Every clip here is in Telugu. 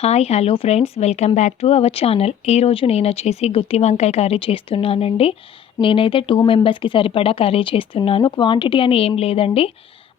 Hi hello friends. Welcome back to our channel. ఈరోజు నేను వచ్చేసి గుత్తి వంకాయ కర్రీ చేస్తున్నానండి. నేనైతే టూ మెంబర్స్కి సరిపడా కర్రీ చేస్తున్నాను. క్వాంటిటీ అని ఏం లేదండి.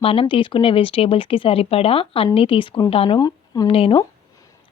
మనం తీసుకునే వెజిటేబుల్స్కి సరిపడా అన్నీ తీసుకుంటాను నేను.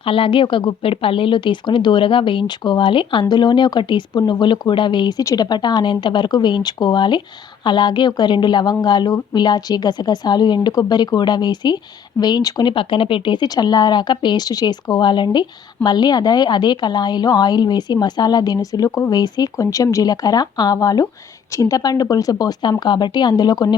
అలాగే ఒక గుప్పెడు పల్లీలు తీసుకొని దూరగా వేయించుకోవాలి. అందులోనే ఒక టీ స్పూన్ నువ్వులు కూడా వేసి చిటపట అనేంత వరకు వేయించుకోవాలి. అలాగే ఒక రెండు లవంగాలు ఇలాచి గసగసాలు ఎండు కొబ్బరి కూడా వేసి వేయించుకొని పక్కన పెట్టేసి చల్లారాక పేస్ట్ చేసుకోవాలండి. మళ్ళీ అదే అదే కళాయిలో ఆయిల్ వేసి మసాలా దినుసులు వేసి కొంచెం జీలకర్ర ఆవాలు చింతపండు పులుసు పోస్తాం కాబట్టి అందులో కొన్ని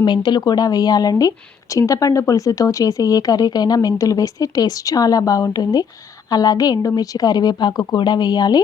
మెంతులు కూడా వేయాలండి. చింతపండు పులుసుతో చేసే ఏ కర్రీకైనా మెంతులు వేస్తే టేస్ట్ చాలా బాగుంటుంది. అలాగే ఎండుమిర్చి కరివేపాకు కూడా వేయాలి.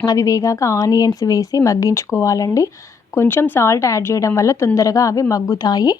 అవి వేగాక ఆనియన్స్ వేసి మగ్గించుకోవాలండి. కొంచెం సాల్ట్ యాడ్ చేయడం వల్ల తొందరగా అవి మగ్గుతాయి.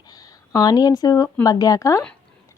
ఆనియన్స్ మగ్గాక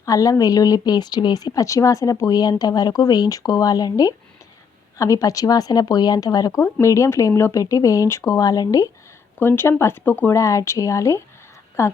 అల్లం వెల్లుల్లి పేస్ట్ వేసి పచ్చివాసన పోయేంత వరకు వేయించుకోవాలండి. అవి పచ్చివాసన పోయేంత వరకు మీడియం ఫ్లేమ్లో పెట్టి వేయించుకోవాలండి. కొంచెం పసుపు కూడా యాడ్ చేయాలి.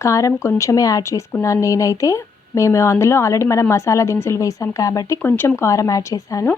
కారం కొంచెమే యాడ్ చేసుకున్నాను నేనైతే. మేము అందులో ఆల్రెడీ మనం మసాలా దినుసులు వేసాం కాబట్టి కొంచెం కారం యాడ్ చేశాను.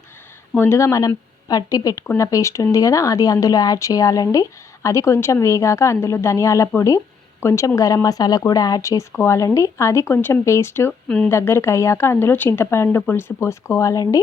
ముందుగా మనం పట్టి పెట్టుకున్న పేస్ట్ ఉంది కదా అది అందులో యాడ్ చేయాలండి. అది కొంచెం వేగాక అందులో ధనియాల పొడి కొంచెం గరం మసాలా కూడా యాడ్ చేసుకోవాలండి. అది కొంచెం పేస్ట్ దగ్గరికి అయ్యాక అందులో చింతపండు పులుసు పోసుకోవాలండి.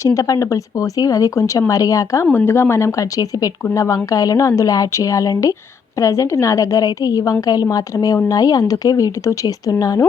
చింతపండు పులుసు పోసి అది కొంచెం మరిగాక ముందుగా మనం కట్ చేసి పెట్టుకున్న వంకాయలను అందులో యాడ్ చేయాలండి. ప్రజెంట్ నా దగ్గర అయితే ఈ వంకాయలు మాత్రమే ఉన్నాయి. అందుకే వీటితో చేస్తున్నాను.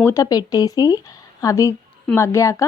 మూత పెట్టేసి అవి మగ్గాక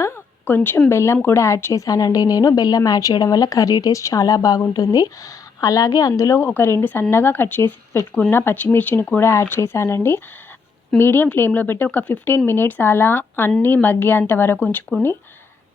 కొంచెం బెల్లం కూడా యాడ్ చేశానండి నేను. బెల్లం యాడ్ చేయడం వల్ల కర్రీ టేస్ట్ చాలా బాగుంటుంది. అలాగే అందులో ఒక రెండు సన్నగా కట్ చేసి పెట్టుకున్న పచ్చిమిర్చిని కూడా యాడ్ చేశానండి. మీడియం ఫ్లేమ్లో పెట్టి ఒక ఫిఫ్టీన్ మినిట్స్ అలా అన్నీ మగ్గేంత వరకు ఉంచుకొని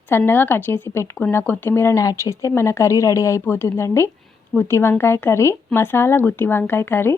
సన్నగా కట్ చేసి పెట్టుకున్న కొత్తిమీరని యాడ్ చేస్తే మన కర్రీ రెడీ అయిపోతుందండి. గుత్తి వంకాయ కర్రీ మసాలా గుత్తి వంకాయ కర్రీ